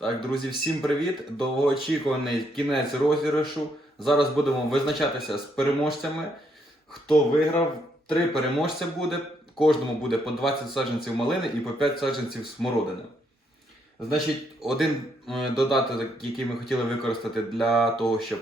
Так, друзі, всім привіт! Довгоочікуваний кінець розіграшу. Зараз будемо визначатися з переможцями. Хто виграв? Три переможця буде. Кожному буде по 20 саджанців малини і по 5 саджанців смородини. Значить, один е, додаток, який ми хотіли використати для того, щоб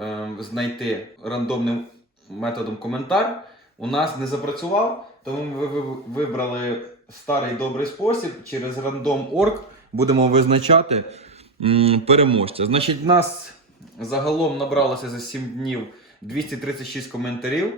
е, знайти рандомним методом коментар, у нас не запрацював, тому ми ви- ви- вибрали старий добрий спосіб через random.org будемо визначати переможця. Значить, нас загалом набралося за 7 днів 236 коментарів.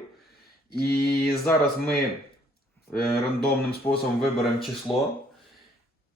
І зараз ми е, рандомним способом виберемо число.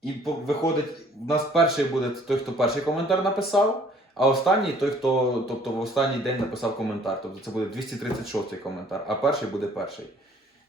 І виходить, у нас перший буде той, хто перший коментар написав, а останній той, хто тобто, в останній день написав коментар. Тобто це буде 236 коментар, а перший буде перший.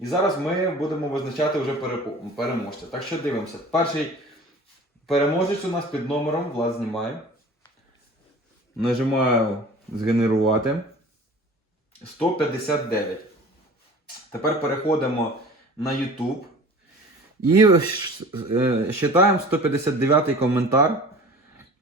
І зараз ми будемо визначати вже переможця. Так що дивимося. Перший переможець у нас під номером, Влад знімає. Нажимаю згенерувати. 159. Тепер переходимо на YouTube. І е, считаємо 159 коментар.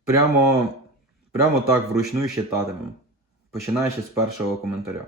Прямо, прямо так вручну считатимемо. Починаючи з першого коментаря.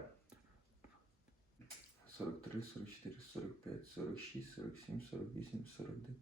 43, 44, 45, 46, 47, 48, 49,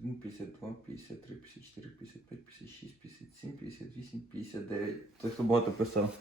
51, 52, 53, 54, 55, 56, 57, 58, 59. Той, хто багато писав.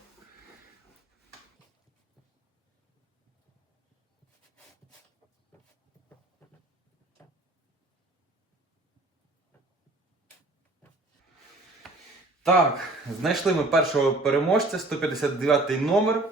Так, знайшли ми першого переможця, 159 номер.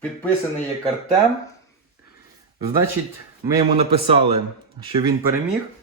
Підписаний як Артем. Значить, ми йому написали, що він переміг.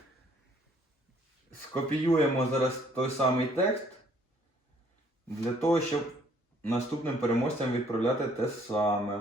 Скопіюємо зараз той самий текст для того, щоб наступним переможцям відправляти те саме.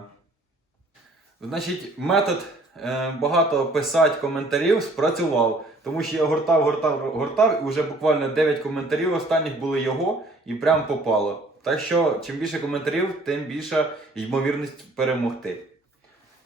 Значить, метод е, багато писати коментарів спрацював. Тому що я гортав, гортав, гортав, і вже буквально 9 коментарів останніх були його, і прям попало. Так що, чим більше коментарів, тим більша ймовірність перемогти.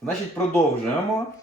Значить, продовжуємо.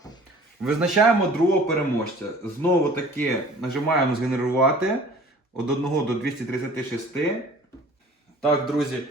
Визначаємо другого переможця. Знову таки нажимаємо згенерувати від 1 до 236. Так, друзі,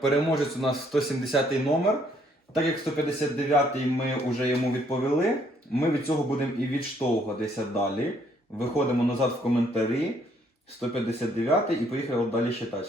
переможець у нас 170 номер. Так як 159 ми вже йому відповіли, ми від цього будемо і відштовхуватися далі. Виходимо назад в коментарі. 159 і поїхали далі читати.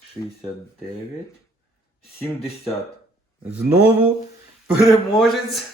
69. 70. Знову переможець.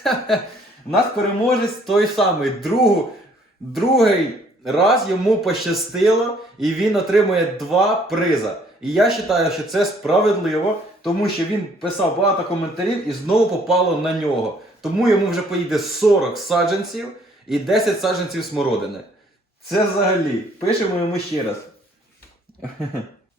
У нас переможець той самий. Другу, другий раз йому пощастило, і він отримує два приза. І я вважаю, що це справедливо, тому що він писав багато коментарів і знову попало на нього. Тому йому вже поїде 40 саджанців і 10 саджанців смородини. Це взагалі. Пишемо йому ще раз.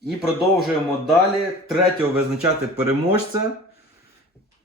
І продовжуємо далі. Третього визначати переможця.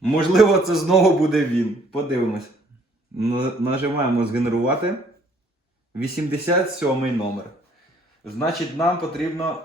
Можливо, це знову буде він. Подивимось. Нажимаємо згенерувати. 87 номер. Значить, нам потрібно.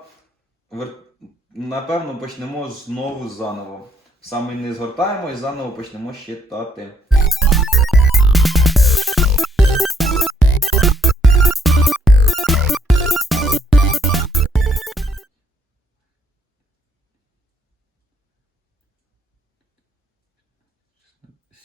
Напевно, почнемо знову заново. Саме не згортаємо і заново почнемо щитати.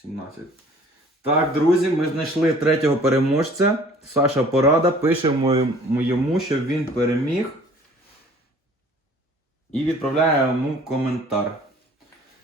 Сімнадцять. Так, друзі, ми знайшли третього переможця. Саша Порада. Пишемо йому, щоб він переміг. І відправляємо йому коментар.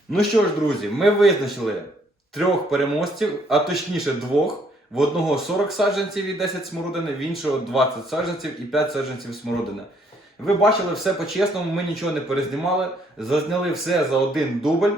Ну що ж, друзі, ми визначили трьох переможців, а точніше двох. В одного 40 саджанців і 10 смородини, в іншого 20 саджанців і 5 саджанців смородини. Ви бачили все по-чесному, ми нічого не перезнімали, зазняли все за один дубль.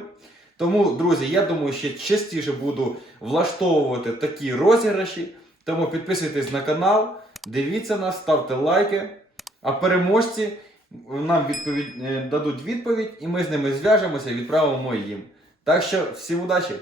Тому, друзі, я думаю, ще частіше буду влаштовувати такі розіграші. Тому підписуйтесь на канал, дивіться нас, ставте лайки. А переможці нам відповідь, е, дадуть відповідь, і ми з ними зв'яжемося і відправимо їм. Так що всім удачі!